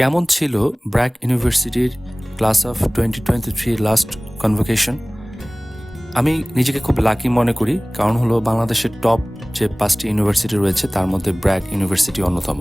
কেমন ছিল ব্র্যাক ইউনিভার্সিটির class of twenty twenty three last convocation আমি নিজেকে খুব লাকি মনে করি, কারণ হলো বাংলাদেশের টপ যে পাঁচটি ইউনিভার্সিটি রয়েছে, তার মধ্যে ব্র্যাক ইউনিভার্সিটি অন্যতম।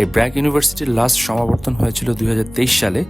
এই ব্র্যাক ইউনিভার্সিটির লাস্ট সমাবর্তন হয়েছিল দুই হাজার তেইশ সালে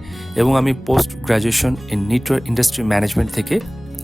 এবং আমি post graduation in knitwear industry management থেকে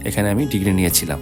এখানে আমি ডিগ্রি নিয়েছিলাম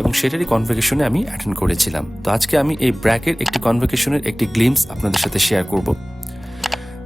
এবং সেটারই কনভোকেশনে আমি অ্যাটেন্ড করেছিলাম। তো আজকে আমি এই ব্র্যাকের একটি কনভোকেশনের একটি গ্লিমস আপনাদের সাথে শেয়ার করব।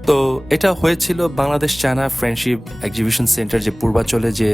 তো এটা হয়েছিল Bangladesh China friendship exhibition centre যে পূর্বাচলে যে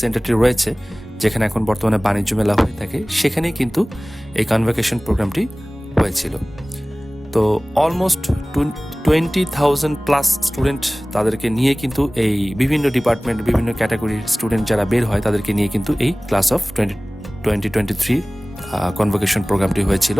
সেন্টারটি রয়েছে, যেখানে এখন বর্তমানে বাণিজ্য মেলা হয়ে থাকে, সেখানেই কিন্তু এই কনভোকেশন প্রোগ্রামটি হয়েছিল। তো almost twenty thousand plus student তাদেরকে নিয়ে কিন্তু এই বিভিন্ন ডিপার্টমেন্ট বিভিন্ন ক্যাটাগরির স্টুডেন্ট যারা বের হয়, তাদেরকে নিয়ে কিন্তু এই class of twenty twenty twenty three convocation প্রোগ্রামটি হয়েছিল।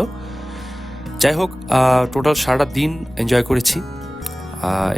যাই হোক টোটাল সারাটা দিন এনজয় করেছি।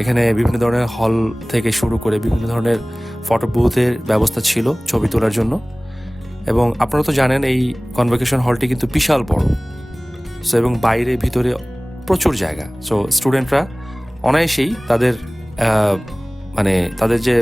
এখানে বিভিন্ন ধরনের হল থেকে শুরু করে বিভিন্ন ধরনের ফটো বুথের ব্যবস্থা ছিল ছবি তোলার জন্য। এবং আপনারা তো জানেন এই কনভোকেশন হলটি কিন্তু বিশাল বড়। সো এবং বাইরে, ভিতরে প্রচুর জায়গা। সো স্টুডেন্টরা অনায়াসেই তাদের মানে তাদের যে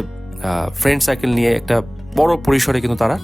ফ্রেন্ড সার্কেল নিয়ে একটা বড় পরিসরে কিন্তু তারা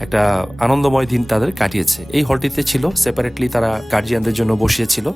একটা আনন্দময় দিন তাদের কাটিয়েছে। এই হলটিতে ছিল সেপারেটলি তারা গার্জিয়ানদের জন্য বসিয়েছিল।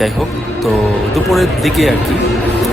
যাই হোক, তো দুপুরের দিকে আর কি,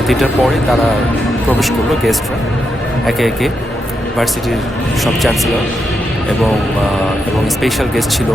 তিনটার পরে তারা প্রবেশ করল গেস্টরা একে একে। ভার্সিটির সব চ্যান্সেলর এবং এবং স্পেশাল গেস্ট ছিল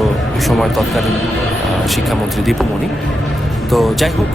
সময় তৎকালীন শিক্ষামন্ত্রী দীপুমণি। তো যাই হোক,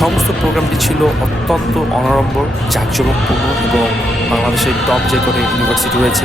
সমস্ত প্রোগ্রামটি ছিল অত্যন্ত অনাড়ম্বর, জাঁকজমকপূর্ণ এবং বাংলাদেশের টপ যে করে ইউনিভার্সিটি রয়েছে।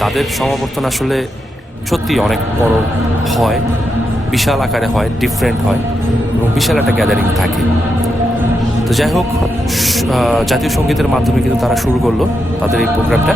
তাদের সমাবর্তন আসলে সত্যি অনেক বড় হয়। বিশাল আকারে হয় ডিফারেন্ট হয় এবং বিশাল একটা গ্যাদারিং থাকে। তো যাই হোক জাতীয় সঙ্গীতের মাধ্যমে কিন্তু তারা শুরু করল তাদের এই প্রোগ্রামটা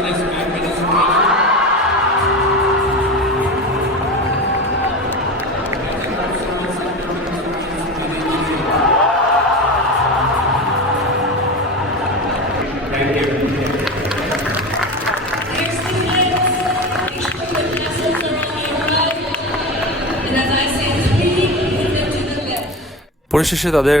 পরিশেষে তাদের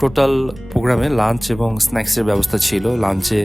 টোটাল প্রোগ্রামে লাঞ্চ এবং স্ন্যাক্সের ব্যবস্থা ছিল। লাঞ্চে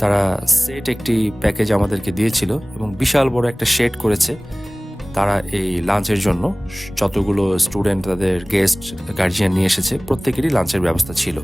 তারা সেট একটি প্যাকেজ আমাদেরকে দিয়েছিল এবং বিশাল বড় একটা শেড করেছে তারা এই লাঞ্চের জন্য। যতগুলো স্টুডেন্ট তাদের গেস্ট, গার্জিয়ান নিয়ে এসেছে, প্রত্যেকেরই লাঞ্চের ব্যবস্থা ছিল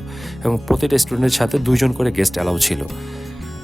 এবং প্রতিটা স্টুডেন্টের সাথে দুইজন করে গেস্ট অ্যালাউ ছিল।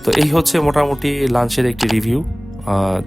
তো এই হচ্ছে মোটামুটি লাঞ্চের একটি রিভিউ।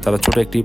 তারা ছোট একটি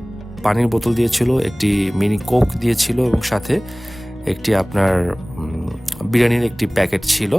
পানির বোতল দিয়েছিল, একটি মিনি কোক দিয়েছিল এবং সাথে একটি আপনার বিরিয়ানির একটি প্যাকেট ছিল।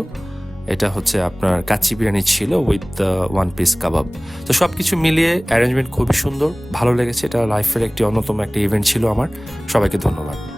এটা হচ্ছে আপনার কাচ্চি বিরিয়ানি ছিল with the one piece kebab তো সব কিছু মিলিয়ে অ্যারেঞ্জমেন্ট খুবই সুন্দর, ভালো লেগেছে। এটা লাইফের একটি অন্যতম একটি ইভেন্ট ছিল আমার। সবাইকে ধন্যবাদ।